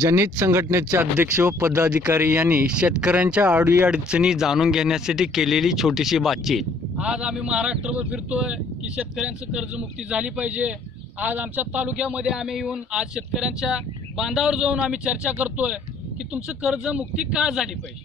जनहित संघटनेचे अध्यक्ष व पदाधिकारी यांनी शेतकऱ्यांच्या अडीअडचणी जाणून घेण्यासाठी केलेली छोटीशी बातचीत. आज आम्ही महाराष्ट्रभर फिरतोय की शेतकऱ्यांचं कर्जमुक्ती झाली पाहिजे. आज आमच्या तालुक्यामध्ये आम्ही येऊन आज शेतकऱ्यांच्या बांधावर जाऊन आम्ही चर्चा करतोय की तुमचं कर्जमुक्ती का झाली पाहिजे?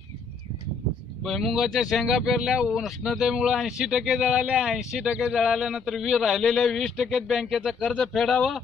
भुईमुगाच्या शेंगा पेरल्या उष्णतेमुळे ऐंशी टक्के जळाल्या ऐंशी टक्के जळाल्यानंतर वी राहिलेल्या वीस टक्के बँकेचं कर्ज फेडावं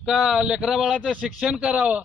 का लेकराबाळाचं शिक्षण करावं?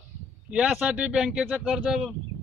यासाठी बँकेचं कर्ज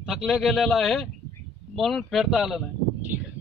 थकलं गेलेलं आहे म्हणून फेडता आलं नाही. ठीक आहे.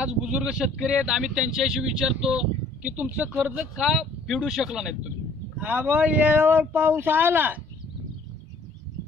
आज बुजुर्ग शेतकरी आहेत आम्ही त्यांच्याशी विचारतो की तुमचं कर्ज का फेडू शकला नाहीत तुम्ही? अगो येळेवर पाऊस आला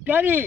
तरी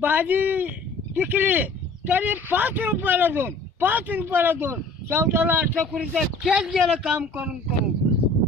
भाजी पिकली तरी पाच रुपयाला दोन पाच रुपयाला दोन. चौदाला अठ्ठाकुरीचा खेच गेलं काम करून करून.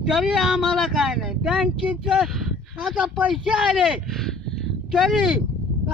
तरी आम्हाला काय नाही. बँकेचं आता पैसे आले. तरी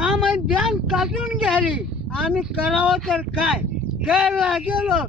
आम्ही बँक काढून घ्याली आम्ही करावं तर काय? घरला गेलो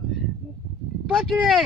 पत्रे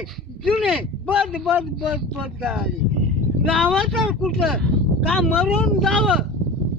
जुने बद बद बद बद गळाली जावं तर कुठं? का मरून जावं?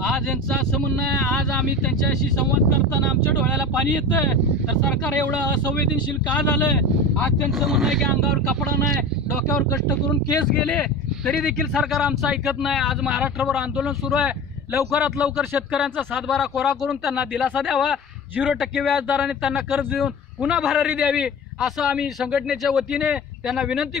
आज यांचं असं म्हणणं आहे आज आम्ही त्यांच्याशी संवाद करताना आमच्या डोळ्याला पाणी येतंय. तर सरकार एवढं असंवेदनशील का झालं आज त्यांचं म्हणणं आहे की अंगावर कपडा नाही डोक्यावर कष्ट करून केस गेले तरी देखील सरकार आमचं ऐकत नाही. आज महाराष्ट्रभर आंदोलन सुरू आहे. लवकरात लवकर शेतकऱ्यांचा सातबारा कोरा करून त्यांना दिलासा द्यावा. झिरो टक्के व्याजदराने त्यांना कर्ज देऊन पुन्हा भरारी द्यावी असं आम्ही संघटनेच्या वतीने त्यांना विनंती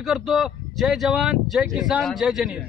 करतो. जय जवान जय किसान जय जनीर